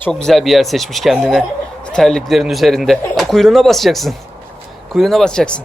Çok güzel bir yer seçmiş kendine. Terliklerin üzerinde. Aa, Kuyruğuna basacaksın. Kuyruğuna basacaksın.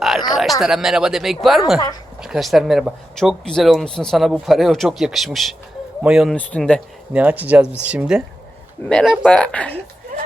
Arkadaşlara merhaba demek var mı? Arkadaşlar merhaba. Çok güzel olmuşsun sana bu paraya o çok yakışmış. Mayonun üstünde. Ne açacağız biz şimdi? Merhaba.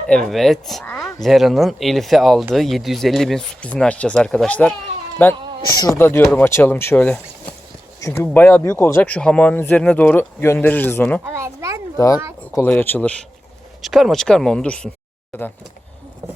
Evet. Lera'nın Elif'e aldığı 750 bin sürprizini açacağız arkadaşlar. Ben şurada diyorum açalım şöyle. Çünkü bu bayağı büyük olacak. Şu hamağın üzerine doğru göndeririz onu. Evet ben Daha kolay açılır. Çıkarma çıkarma onu dursun.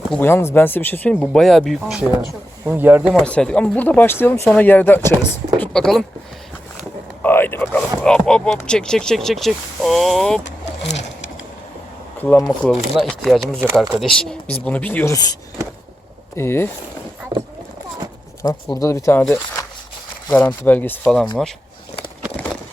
Bu, bu yalnız ben size bir şey söyleyeyim? Bu bayağı büyük bir şey ya. Bunu yerde mi açsaydık? Ama burada başlayalım sonra yerde açarız. Tut bakalım. Haydi bakalım. Hop hop hop. Çek çek çek çek çek. Hop. Kullanma kılavuzuna ihtiyacımız yok arkadaş. Biz bunu biliyoruz. İyi. Hah, burada da bir tane de garanti belgesi falan var.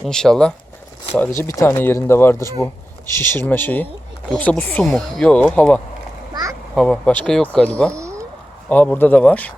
İnşallah sadece bir tane yerinde vardır bu şişirme şeyi. Yoksa bu su mu? Yok hava. Hava. Başka yok galiba. Aa burada da var.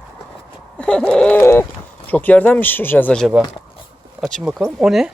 Çok yerden mi şişireceğiz acaba? Açın bakalım. O ne?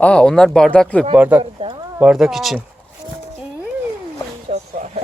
Aa onlar bardaklık. Bardak. Bardak için.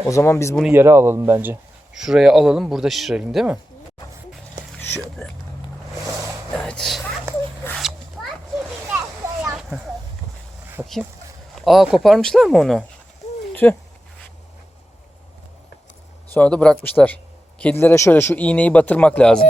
O zaman biz bunu yere alalım bence. Şuraya alalım burada şişirelim değil mi? Şöyle. Evet. Bakayım. Aa koparmışlar mı onu? Tüh. Sonra da bırakmışlar. Kedilere şöyle şu iğneyi batırmak lazım.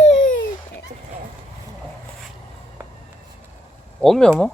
Olmuyor mu?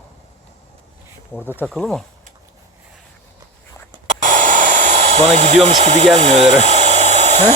Orada takılı mı? Bana gidiyormuş gibi gelmiyorlar. Ha?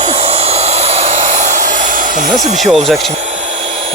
Bu Nasıl bir şey olacak şimdi?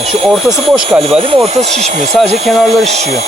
Şu ortası boş galiba değil mi? Ortası şişmiyor. Sadece kenarları şişiyor.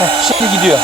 Heh, şimdi gidiyor.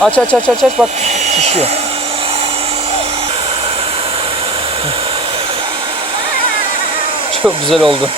Aç aç aç aç aç bak şişiyor. Çok güzel oldu.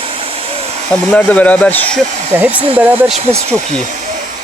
Ha, bunlar da beraber şişiyor. Yani hepsinin beraber şişmesi çok iyi.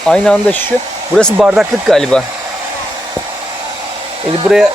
Aynı anda şişiyor. Burası bardaklık galiba. Elif buraya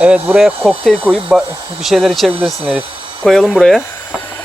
Evet buraya kokteyl koyup bir şeyler içebilirsin Elif. Koyalım buraya.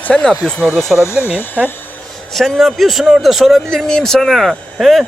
Sen ne yapıyorsun orada sorabilir miyim? He? Sen ne yapıyorsun orada sorabilir miyim sana? He?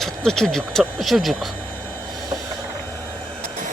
Tatlı çocuk, tatlı çocuk.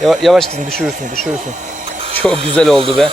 Yavaş, yavaş gidin düşürürsün, düşürürsün. Çok güzel oldu be.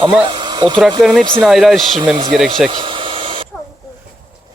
Ama oturakların hepsini ayrı ayrı şişirmemiz gerekecek.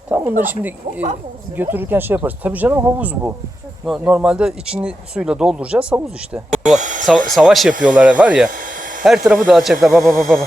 Tam bunları şimdi e, götürürken şey yaparız. Tabii canım havuz bu. No- Normalde içini suyla dolduracağız havuz işte. Sa- savaş yapıyorlar var ya. Her tarafı dağıtacaklar baba baba baba.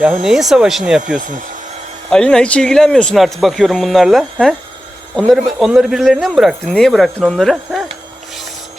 Ya neyin savaşını yapıyorsunuz? Alina hiç ilgilenmiyorsun artık bakıyorum bunlarla. He? Onları onları birilerine mi bıraktın? Niye bıraktın onları? He?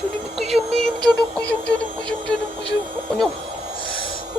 Çocuk kuşum benim çocuk kuşum çocuk kuşum çocuk kuşum. Anam.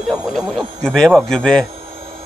Anam anam anam. Göbeğe bak göbeğe.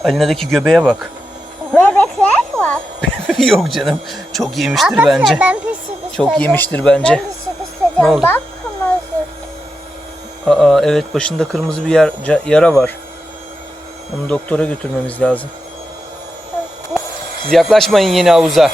Alina'daki göbeğe bak. Bebekler var. Yok canım. Çok yemiştir Ama bence. Ben pis Çok yemiştir bence. Ben istedim. Ne oldu? Bak kırmızı. Aa evet başında kırmızı bir yer, ca- yara var. Onu doktora götürmemiz lazım. Siz yaklaşmayın yeni havuza.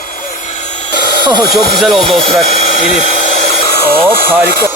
Oh, çok güzel oldu oturak Elif. Hop harika.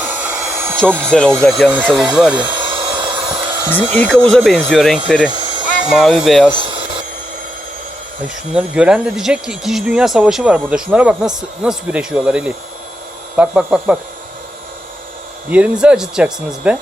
Çok güzel olacak yalnız havuz var ya. Bizim ilk havuza benziyor renkleri. Mavi beyaz. Ay şunları gören de diyecek ki 2. Dünya Savaşı var burada. Şunlara bak nasıl nasıl güreşiyorlar Elif. Bak bak bak bak. Bir yerinizi acıtacaksınız be.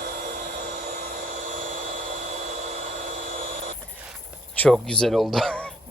Çok güzel oldu.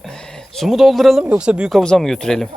Su mu dolduralım yoksa büyük havuza mı götürelim?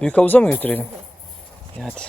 Büyük havuza mı götürelim? Hadi.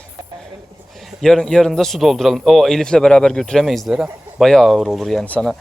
Yarın yarın da su dolduralım. O Elif'le beraber götüremeyiz ha. Bayağı ağır olur yani sana.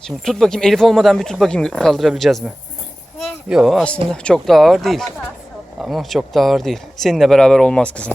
Şimdi tut bakayım Elif olmadan bir tut bakayım kaldırabileceğiz mi? Yok aslında çok da ağır değil. Ama çok da ağır değil. Seninle beraber olmaz kızım.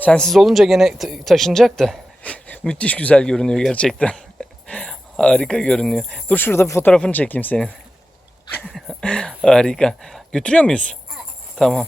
Sensiz olunca gene taşınacak da. Müthiş güzel görünüyor gerçekten. Harika görünüyor. Dur şurada bir fotoğrafını çekeyim senin. Harika. Götürüyor muyuz? Tamam.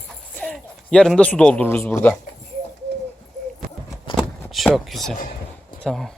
Yarın da su doldururuz burada. Çok güzel. Tamam.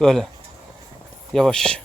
Böyle. Yavaş.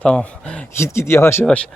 Tamam. Git git yavaş yavaş.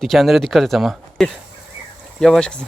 Dikenlere dikkat et ama. Yavaş kızım.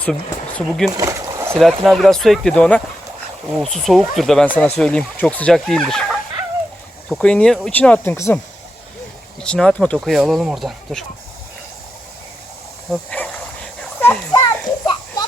Su, su bugün Selahattin abi biraz su ekledi ona. O su soğuktur da ben sana söyleyeyim. Çok sıcak değildir. Tokayı niye içine attın kızım? İçine atma tokayı alalım oradan. Dur.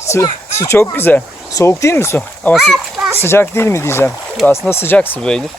Su, su çok güzel. Soğuk değil mi su? Ama sı- sıcak değil mi diyeceğim. Aslında sıcak su bu Elif.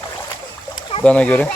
Bana göre.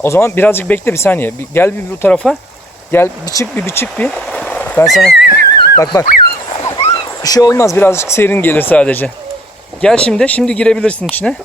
O zaman birazcık bekle bir saniye. Bir, gel bir bu tarafa. Gel bir çık bir bir çık bir. Ben sana... Bak bak. Bir şey olmaz birazcık serin gelir sadece. Gel şimdi. Şimdi girebilirsin içine.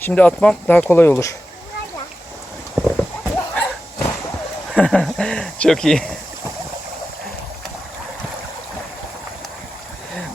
Şimdi atmam daha kolay olur. Çok iyi.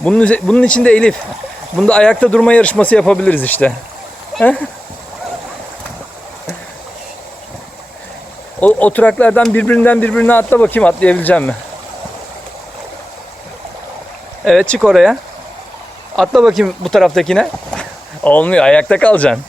Bunun, bunun içinde Elif. Bunda ayakta durma yarışması yapabiliriz işte. O oturaklardan birbirinden birbirine atla bakayım atlayabileceğim mi? Evet çık oraya. Atla bakayım bu taraftakine. Olmuyor ayakta kalacaksın.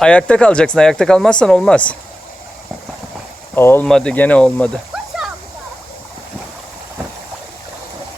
Ayakta kalacaksın. Ayakta kalmazsan olmaz. Olmadı gene olmadı.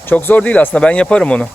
Çok zor değil aslında ben yaparım onu.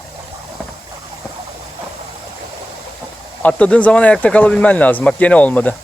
Atladığın zaman ayakta kalabilmen lazım. Bak gene olmadı.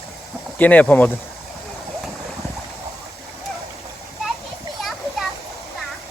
Gene yapamadın.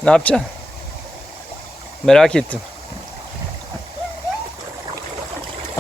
Ne yapacaksın? Merak ettim.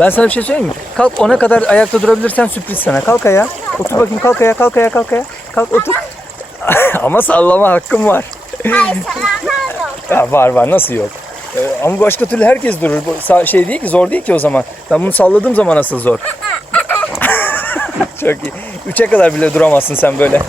Ben sana bir şey söyleyeyim mi? Kalk ona kadar ayakta durabilirsen sürpriz sana. Kalk ayağa. Otur bakayım kalk ayağa kalk ayağa kalk ayağa. Kalk otur. Ama sallama hakkım var. Yok. Ya var var nasıl yok? Ee, ama başka türlü herkes durur. Bu şey değil ki zor değil ki o zaman. Ben bunu salladığım zaman nasıl zor? Çok iyi. Üçe kadar bile duramazsın sen böyle.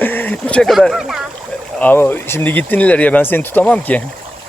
Üçe kadar. Ama şimdi gittin ileriye ben seni tutamam ki.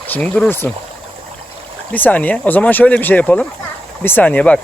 Şimdi durursun. Bir saniye. O zaman şöyle bir şey yapalım. Bir saniye bak.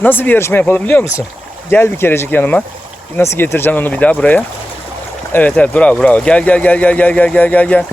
Nasıl bir yarışma yapalım biliyor musun? Gel bir kerecik yanıma. Nasıl getireceksin onu bir daha buraya? Evet evet bravo bravo. Gel gel gel gel gel gel gel gel gel.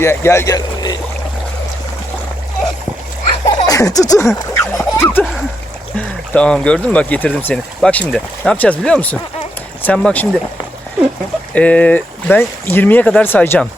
Gel gel gel. Tutu. Tutu. Tamam gördün mü bak getirdim seni. Bak şimdi ne yapacağız biliyor musun? Sen bak şimdi. Ee, ben 20'ye kadar sayacağım.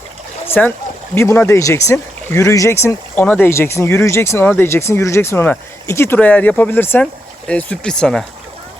Sen bir buna değeceksin. Yürüyeceksin ona değeceksin. Yürüyeceksin ona değeceksin. Yürüyeceksin ona. İki tur eğer yapabilirsen e, sürpriz sana.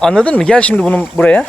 Anladın mı? Gel şimdi bunun buraya.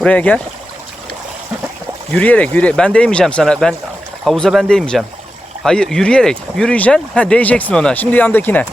Buraya gel. Yürüyerek yürü. Ben değmeyeceğim sana. Ben havuza ben değmeyeceğim. Hayır yürüyerek. Yürüyeceksin. Ha değeceksin ona. Şimdi yandakine.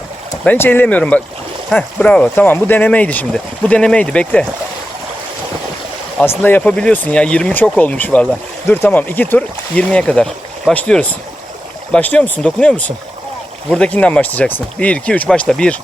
Ben hiç ellemiyorum bak. Heh, bravo. Tamam bu denemeydi şimdi. Bu denemeydi. Bekle. Aslında yapabiliyorsun ya. 20 çok olmuş valla. Dur tamam. iki tur 20'ye kadar. Başlıyoruz. Başlıyor musun? Dokunuyor musun? Buradakinden başlayacaksın. 1, 2, 3 başla. 1,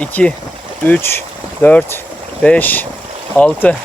2, 3, 4, 5, 6,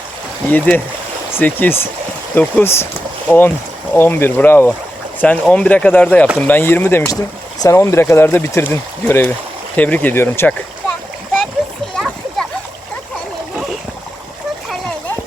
7, 8, 9, 10, 11. Bravo. Sen 11'e kadar da yaptın. Ben 20 demiştim. Sen 11'e kadar da bitirdin görevi. Tebrik ediyorum. Çak. Ben, ben bir şey yapacağım. Tut elini.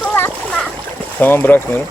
Bırakma. Tamam bırakmıyorum.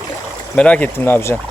Merak ettim ne yapacaksın.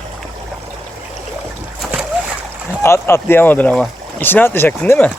At, atlayamadın ama. İçine atlayacaktın değil mi?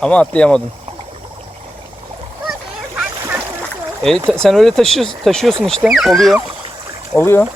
Ama atlayamadın. Bu büyük hakkımızı. E, ta- sen öyle taşıyorsun, taşıyorsun işte. Oluyor. Oluyor.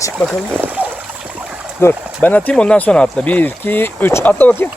Çık bakalım. Dur. Ben atayım ondan sonra atla. 1, 2, 3. Atla bakayım.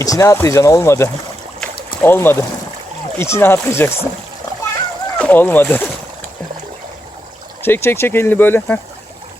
İçine atlayacaksın. Olmadı. Olmadı. İçine atlayacaksın. Olmadı. Çek çek çek elini böyle. Heh.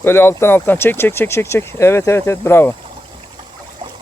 Böyle alttan alttan. Çek çek çek çek çek. Evet evet evet bravo.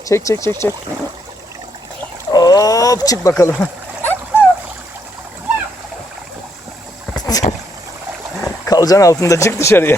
Çek çek çek çek. Hop çık bakalım. Kalacaksın altında çık dışarıya.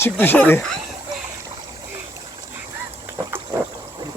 çık dışarıya.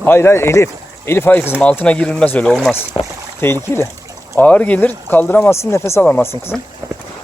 Hayır hayır Elif. Elif hayır kızım altına girilmez öyle olmaz. Tehlikeli. Ağır gelir kaldıramazsın nefes alamazsın kızım.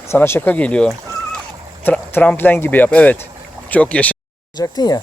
Sana şaka geliyor. Tra- tramplen gibi yap evet. Çok yaşayacaktın ya.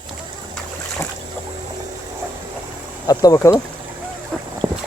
Atla bakalım.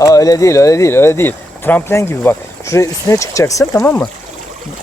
Aa öyle değil öyle değil öyle değil. Tramplen gibi bak. Şuraya üstüne çıkacaksın tamam mı?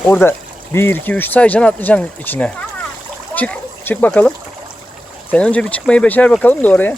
Orada 1, 2, 3 sayacaksın atlayacaksın içine. Çık. Çık bakalım. Sen önce bir çıkmayı beşer bakalım da oraya.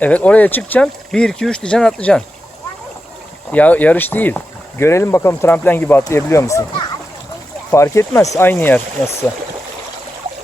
Evet oraya çıkacaksın. 1, 2, 3 diyeceksin atlayacaksın. Ya, yarış değil. Görelim bakalım tramplen gibi atlayabiliyor musun? Fark etmez. Aynı yer nasılsa.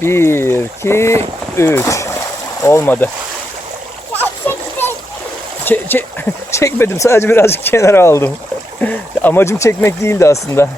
1, 2, 3. Olmadı. Gerçekten. Çe- çe- çekmedim sadece birazcık kenara aldım. Amacım çekmek değildi aslında.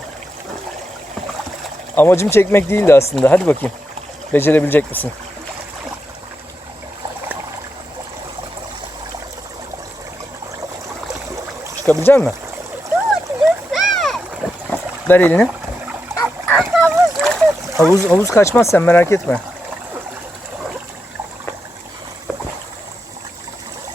Amacım çekmek değildi aslında. Hadi bakayım. Becerebilecek misin? Çıkabilecek misin? Ver elini. Havuz havuz kaçmaz sen merak etme.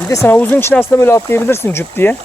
Bir de sen havuzun içine aslında böyle atlayabilirsin cüp diye.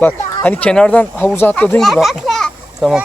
Bak hani kenardan havuza atladığın gibi. Tamam.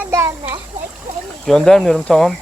Göndermiyorum tamam.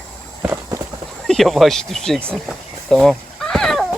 Yavaş düşeceksin. Tamam.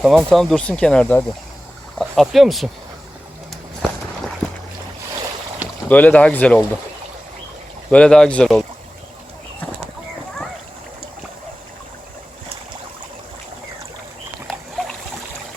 Tamam tamam dursun kenarda hadi. Atlıyor musun? Böyle daha güzel oldu. Böyle daha güzel oldu.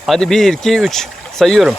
Hadi 1 2 3 sayıyorum.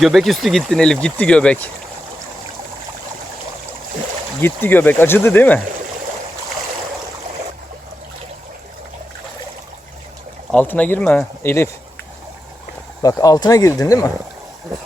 Göbek üstü gittin Elif. Gitti göbek. Gitti göbek. Acıdı değil mi? Altına girme Elif. Bak altına girdin değil mi?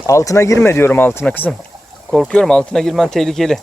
Altına girme diyorum altına kızım. Korkuyorum altına girmen tehlikeli.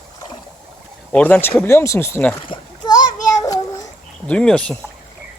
Oradan çıkabiliyor musun üstüne? Tabii. Duymuyorsun.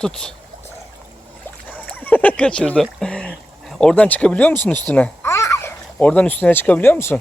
Tut. Kaçırdım. Oradan çıkabiliyor musun üstüne? Oradan üstüne çıkabiliyor musun?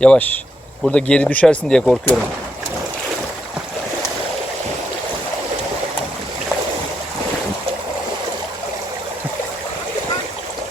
Yavaş. Burada geri düşersin diye korkuyorum.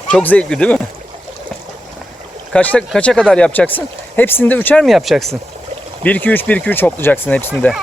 Çok zevkli değil mi? Kaçta, kaça kadar yapacaksın? Hepsinde üçer mi yapacaksın? 1 2 3 1 2 3 hoplayacaksın hepsinde.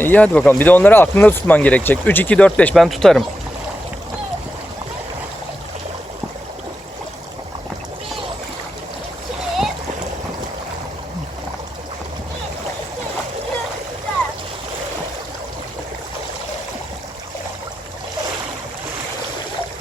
İyi hadi bakalım. Bir de onları aklında tutman gerekecek. 3 2 4 5 ben tutarım.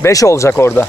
Beş olacak orada.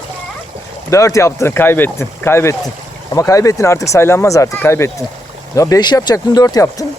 4 yaptın, kaybettin. Kaybettin. Ama kaybettin artık saylanmaz artık. Kaybettin. Ya 5 yapacaktın, 4 yaptın.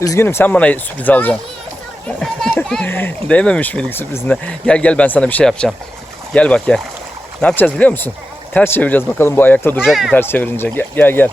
Üzgünüm sen bana sürpriz alacaksın. Değmemiş miydik sürprizine? Gel gel ben sana bir şey yapacağım. Gel bak gel. Ne yapacağız biliyor musun? Ters çevireceğiz bakalım bu ayakta duracak mı ters çevirince. Gel gel. gel.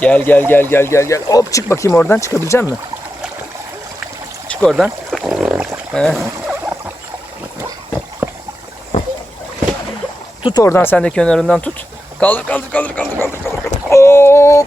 Gel gel gel gel gel gel. Hop çık bakayım oradan çıkabilecek misin? Çık oradan. He. Tut oradan sen de kenarından tut. Kaldır kaldır kaldır kaldır kaldır kaldır. Hop.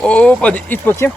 Hop hadi it bakayım.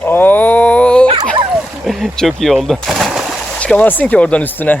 Hop. Çok iyi oldu. Çıkamazsın ki oradan üstüne.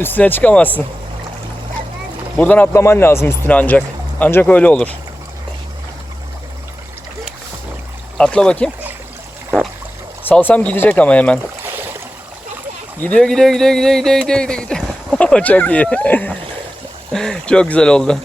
Üstüne çıkamazsın. Buradan atlaman lazım üstüne ancak. Ancak öyle olur. Atla bakayım. Salsam gidecek ama hemen. Gidiyor gidiyor gidiyor gidiyor gidiyor gidiyor gidiyor. Çok iyi. Çok güzel oldu.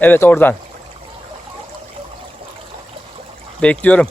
Evet oradan. Bekliyorum.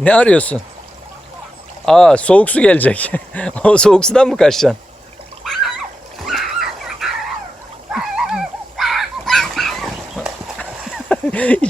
Ne arıyorsun? Aa soğuk su gelecek. o soğuk sudan mı kaçacaksın?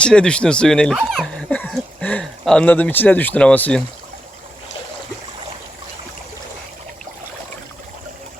İçine düştün suyun Elif. Anladım içine düştün ama suyun.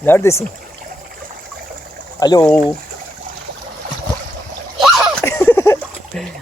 Neredesin? Alo.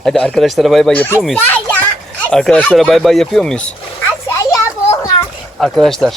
Hadi arkadaşlara bay bay yapıyor muyuz? Arkadaşlara bay bay yapıyor muyuz? Arkadaşlar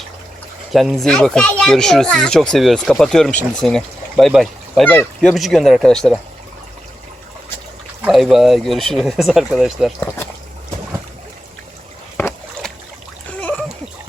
kendinize iyi bakın. Görüşürüz. Sizi çok seviyoruz. Kapatıyorum şimdi seni. Bay bay. Bay bay. Bir öpücük gönder arkadaşlara. Bay bay. Görüşürüz arkadaşlar.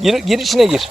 Gir, gir içine gir.